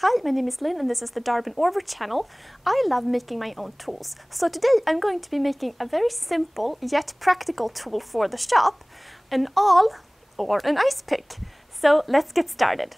Hi, my name is Linn and this is the Darbin Orvar channel. I love making my own tools. So today I'm going to be making a very simple yet practical tool for the shop, an awl or an ice pick. So let's get started.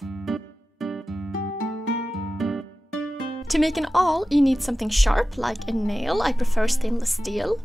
To make an awl, you need something sharp like a nail, I prefer stainless steel,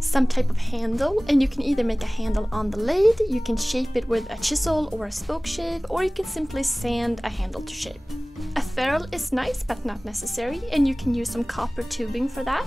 some type of handle, and you can either make a handle on the lathe, you can shape it with a chisel or a spoke shave, or you can simply sand a handle to shape. Ferrule is nice but not necessary and you can use some copper tubing for that.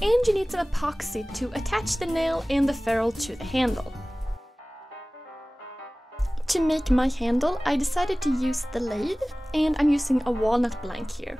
And you need some epoxy to attach the nail and the ferrule to the handle. To make my handle I decided to use the lathe and I'm using a walnut blank here.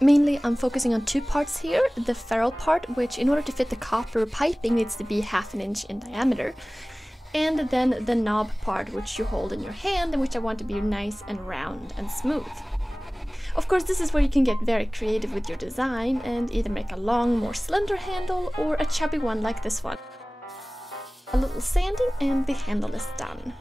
Mainly I'm focusing on two parts here, the ferrule part which in order to fit the copper piping needs to be half an inch in diameter and then the knob part which you hold in your hand and which I want to be nice and round and smooth. Of course this is where you can get very creative with your design and either make a long, more slender handle or a chubby one like this one. A little sanding and the handle is done.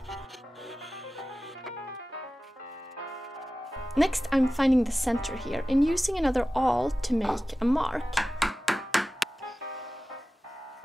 Next I'm finding the center here and using another awl to make a mark.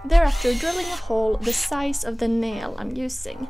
Thereafter drilling a hole the size of the nail I'm using.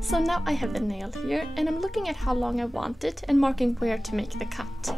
So now I have the nail here and I'm looking at how long I want it and marking where to make the cut.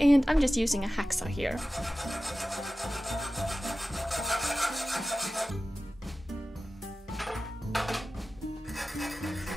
And I'm just using a hacksaw here.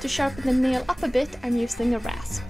To sharpen the nail up a bit, I'm using a rasp.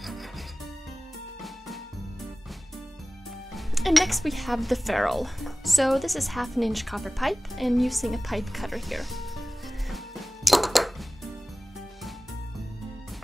And next we have the ferrule. So this is half an inch copper pipe and using a pipe cutter here.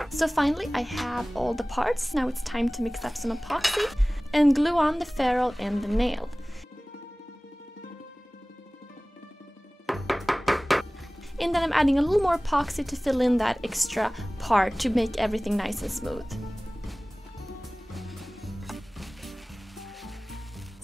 So finally I have all the parts, now it's time to mix up some epoxy and glue on the ferrule and the nail. And then I'm adding a little more epoxy to fill in that extra part to make everything nice and smooth.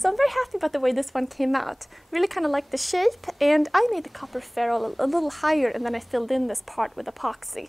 So I'm very happy about the way this one came out. Really kind of like the shape and I made the copper ferrule a, little higher and then I filled in this part with epoxy.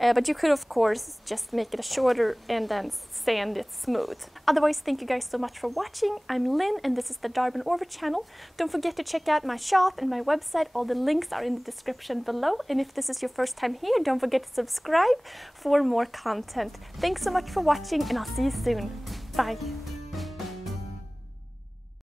Uh, but you could of course just make it a shorter and then sand it smooth. Otherwise thank you guys so much for watching. I'm Linn and this is the Darbin Orvar channel. Don't forget to check out my shop and my website. All the links are in the description below and if this is your first time here don't forget to subscribe for more content. Thanks so much for watching and I'll see you soon. Bye!